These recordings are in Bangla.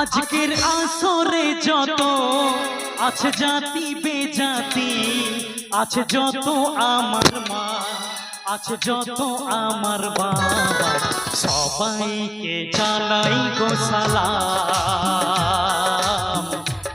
আজকের আসরে যত আছে জাতি বেজাতি, আছে যত আমার মা, আছে যত আমার বাবা, সবাইকে জানাই গো সালাম।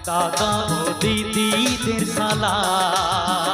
দাদা ও দিদিদের সালাম।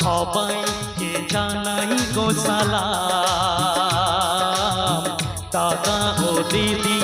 সবাইকে জানাই গো সালাম। দাদা ও দিদিদের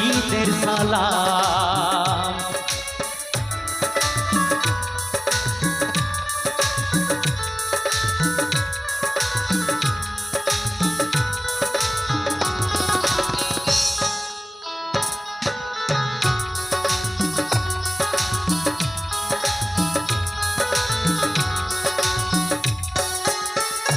সালাম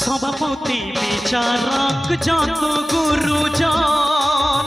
সভাপতি বিচারক যত গুরুজন,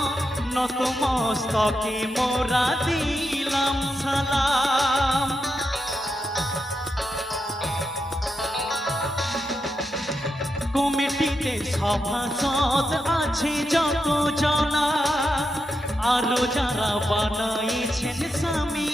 নত মস্তকে মোরা দিলাম সালাম। কমিটিতে সভাসদ আছে যত জনা, আরও যারা বানাইছেন স্বামী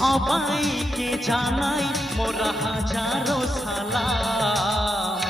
সবাইকে জানাই মোরা হাজারো সালাম।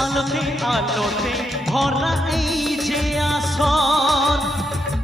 আলোতে আলোতে ভরা এই যে আসর,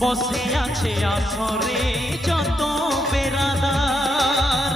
বসে আছে আসরে যত বেড়াদার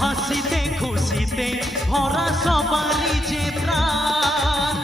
হাসিতে, খুশিতে ভরা সবারই যে প্রাণ।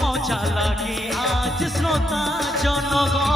মজা লাগে আজ শ্রোতা জনগণ